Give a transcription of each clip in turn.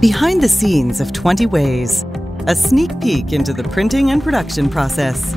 Behind the scenes of 20 Ways, a sneak peek into the printing and production process.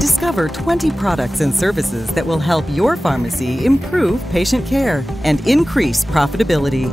Discover 20 products and services that will help your pharmacy improve patient care and increase profitability.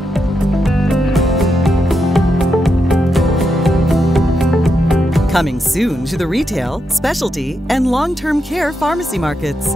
Coming soon to the retail, specialty, and long term care pharmacy markets.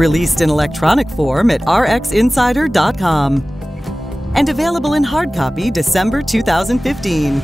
Released in electronic form at rxinsider.com. And available in hard copy December 2015.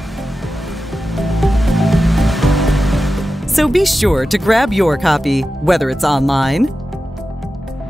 So be sure to grab your copy, whether it's online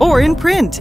or in print.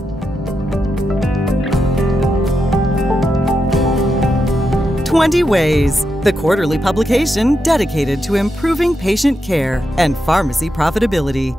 Twenty Ways, the quarterly publication dedicated to improving patient care and pharmacy profitability.